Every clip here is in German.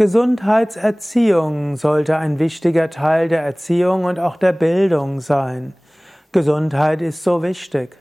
Gesundheitserziehung sollte ein wichtiger Teil der Erziehung und auch der Bildung sein. Gesundheit ist so wichtig.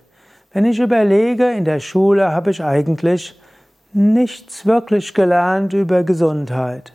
Wenn ich überlege, in der Schule habe ich eigentlich nichts wirklich gelernt über Gesundheit.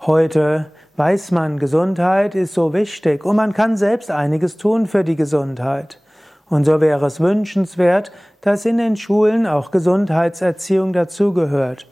Heute weiß man, Gesundheit ist so wichtig und man kann selbst einiges tun für die Gesundheit. Und so wäre es wünschenswert, dass in den Schulen auch Gesundheitserziehung dazugehört.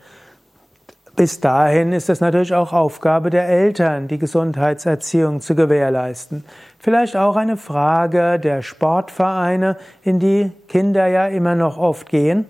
Bis dahin ist es natürlich auch Aufgabe der Eltern, die Gesundheitserziehung zu gewährleisten. Vielleicht auch eine Frage der Sportvereine, in die Kinder ja immer noch oft gehen.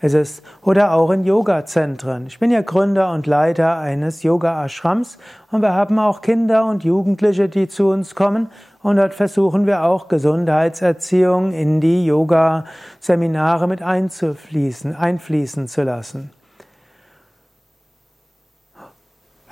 Es ist, oder auch in Yoga-Zentren. Ich bin ja Gründer und Leiter eines Yoga-Ashrams und wir haben auch Kinder und Jugendliche, die zu uns kommen und dort versuchen wir auch Gesundheitserziehung in die Yoga-Seminare mit einzufließen, einfließen zu lassen.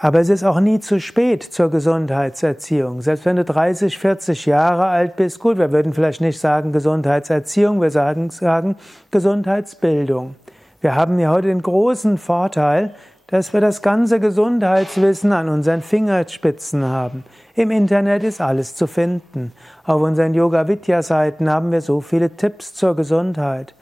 Aber es ist auch nie zu spät zur Gesundheitserziehung. Selbst wenn du 30, 40 Jahre alt bist, gut, wir würden vielleicht nicht sagen Gesundheitserziehung, wir sagen, sagen Gesundheitsbildung. Wir haben ja heute den großen Vorteil, dass wir das ganze Gesundheitswissen an unseren Fingerspitzen haben. Im Internet ist alles zu finden. Auf unseren Yoga Vidya Seiten haben wir so viele Tipps zur Gesundheit.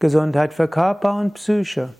Gesundheit für Körper und Psyche.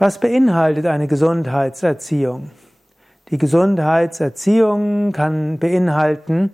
Was beinhaltet eine Gesundheitserziehung? Die Gesundheitserziehung kann beinhalten,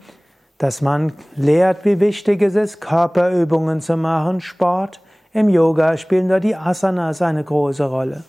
dass man lehrt, wie wichtig es ist, Körperübungen zu machen, Sport. Im Yoga spielen da die Asanas eine große Rolle.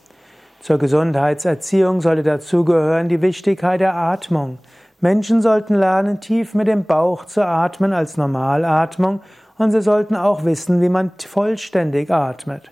Zur Gesundheitserziehung sollte dazugehören die Wichtigkeit der Atmung. Menschen sollten lernen, tief mit dem Bauch zu atmen als Normalatmung und sie sollten auch wissen, wie man vollständig atmet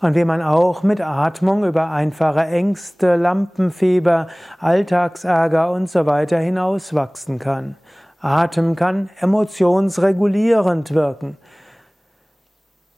und wie man auch mit Atmung über einfache Ängste, Lampenfieber, Alltagsärger und so weiter hinauswachsen kann. Atem kann emotionsregulierend wirken.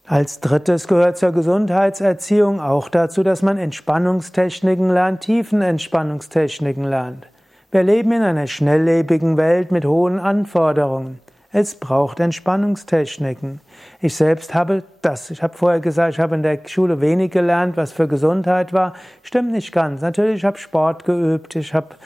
Als drittes gehört zur Gesundheitserziehung auch dazu, dass man Entspannungstechniken lernt, Tiefenentspannungstechniken lernt. Wir leben in einer schnelllebigen Welt mit hohen Anforderungen. Es braucht Entspannungstechniken. Ich selbst habe das, ich habe vorher gesagt, ich habe in der Schule wenig gelernt, was für Gesundheit war. Stimmt nicht ganz. Natürlich, ich habe Sport geübt, ich habe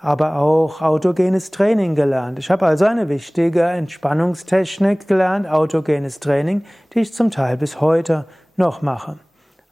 aber auch autogenes Training gelernt. Ich habe also eine wichtige Entspannungstechnik gelernt, autogenes Training, die ich zum Teil bis heute noch mache.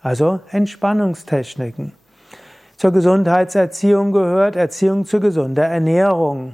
Also Entspannungstechniken. Zur Gesundheitserziehung gehört Erziehung zu gesunder Ernährung.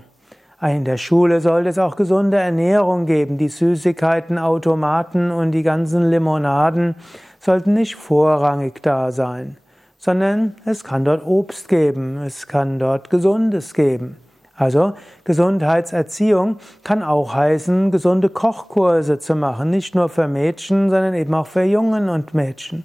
In der Schule sollte es auch gesunde Ernährung geben. Die Süßigkeiten, Automaten und die ganzen Limonaden sollten nicht vorrangig da sein, sondern es kann dort Obst geben, es kann dort Gesundes geben. Also Gesundheitserziehung kann auch heißen, gesunde Kochkurse zu machen, nicht nur für Mädchen, sondern eben auch für Jungen und Mädchen.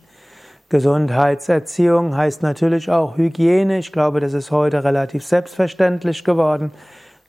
Gesundheitserziehung heißt natürlich auch Hygiene. Ich glaube, das ist heute relativ selbstverständlich geworden.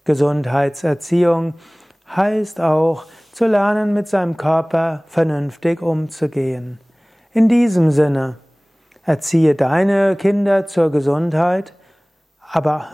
Gesundheitserziehung heißt auch zu lernen, mit seinem Körper vernünftig umzugehen. In diesem Sinne, erziehe deine Kinder zur Gesundheit, aber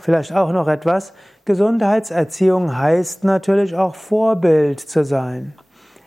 vielleicht auch noch etwas, Gesundheitserziehung heißt natürlich auch Vorbild zu sein.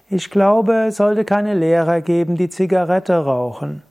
Ich glaube, es sollte keine Lehrer geben, die Zigarette rauchen.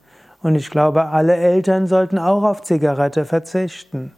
Und ich glaube, alle Eltern sollten auch auf Zigarette verzichten.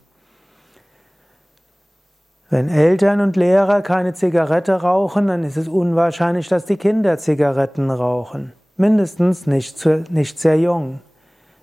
Wenn Eltern und Lehrer keine Zigarette rauchen, dann ist es unwahrscheinlich, dass die Kinder Zigaretten rauchen. Mindestens nicht, zu, nicht sehr jung.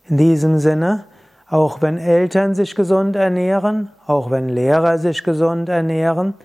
In diesem Sinne, auch wenn Eltern sich gesund ernähren, auch wenn Lehrer sich gesund ernähren,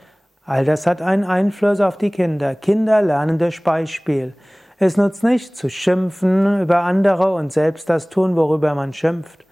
all das hat einen Einfluss auf die Kinder. Kinder lernen durch Beispiel. Es nutzt nicht zu schimpfen über andere und selbst das tun, worüber man schimpft.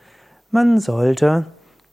Man sollte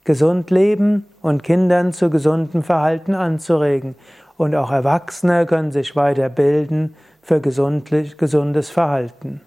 gesund leben und Kindern zu gesundem Verhalten anzuregen. Und auch Erwachsene können sich weiterbilden für gesundes Verhalten.